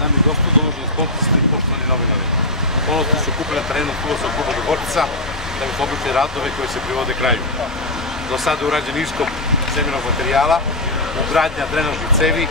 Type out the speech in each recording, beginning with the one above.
Dame i gospodo, uvaženi sportisti poštovani novinari. Ponosno su kupili na terenu Futbolskog kluba Dugorčica da bi pobili radove koji se privode kraju. Do sada je urađen iskop zemljenog materijala, ugradnja drenažnih cevi,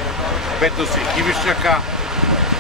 betonskih kivišnjaka,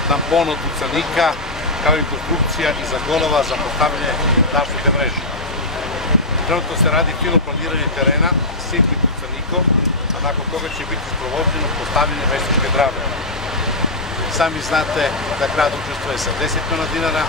tampon od ucanika, kao i konstrukcija iza golova za postavljanje zaštite mreže. Trenutno se radi fino planiranje terena s sitnim ucanikom, a nakon toga će biti sprovođeno postavljanje veštačke drave. Sami znate da grad učestvuje sa 10 miliona dinara,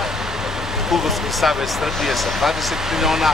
Futbolski savez Srbije sa 20 miliona,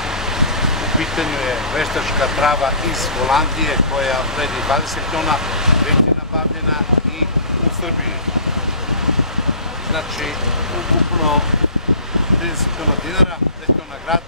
u pitanju je veštačka trava iz Holandije koja vredi 20 miliona, već je nabavljena i u Srbiji. Znači, ukupno 30 miliona dinara, 10 miliona grad,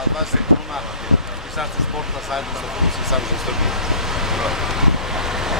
a 20 miliona Ministarstvo sporta zajedno sa Futbolskim savezom Srbije.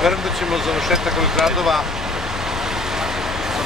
Verujem da ćemo završetak ovih radova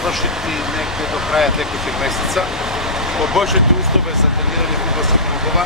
završiti negde do kraja tekućeg meseca, poboljšati uslove za treniranje futbolskih klubova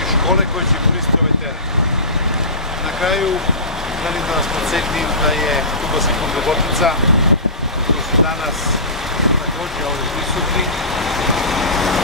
i škole koje će koristiti ovaj teren. Na kraju želim da vas podsjetim da je futbolski klub Robotica koji su danas takođe ovde prisutni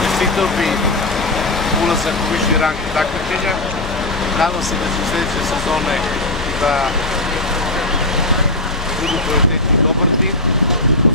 čestitao bi ulazak u viši rang takmičenja. Nadam se da će sledeće sezone da budu kvalitetni i dobar tim.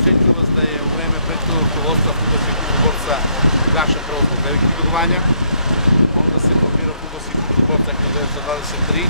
Posjeću vas da je u vreme prethodnog rukovodstva Futbolskog kluba borca prvo zbog velikih dugovanja. Onda se formirao Futbolski klub borca 1923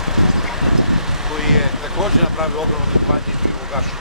koji je takođe napravio ogromno dugovanje i bio ugašen.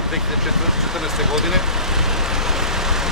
Od 2014. godine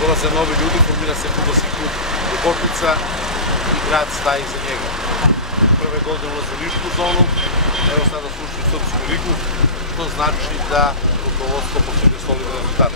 dolaze novi ljudi, formira se Futbolski klub i grad staje iza njega. Prve godine ulaze u Nišku zonu, evo sada su ušli u Srpsku ligu, što znači da rukovodstvo posjeduje solidan rezultat.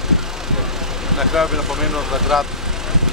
Na kraju bih napomenuo da grad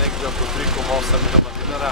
negde oko 3,8 miliona dinara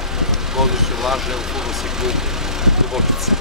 godišnje ulaže u futbolski klub Ljubočice.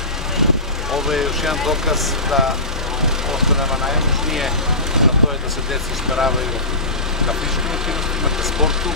Ovo je još jedan dokaz da što nama a to je da se deca usmeravaju ka fizičkim aktivnostima, ka sportu,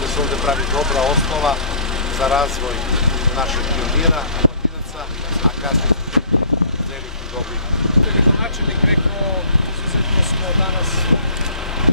da se ovde pravi dobra osnova za razvoj našeg pionira, a kasnije veliki dobri. Gradonačelnik rekao, izuzetno smo danas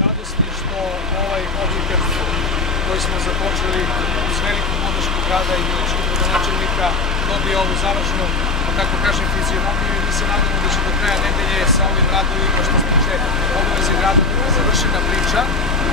radosni što ovaj objekat koji smo započeli uz veliku podršku grada i ličnog gradonačelnika dobije ovu završnu, da tako kažem, fizionomiju i mi se nadamo da će do kraja nedelje sa ovim radovima što se tiče obaveze grada biti završena priča.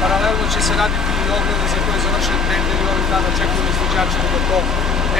Paralelno će se raditi i oglede za koje je završen tender i ovih dana očekujemo izvođača da to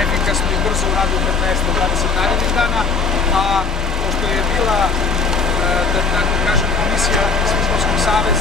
efikasno i brzo uradi u 15-20 narednih dana,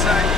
side.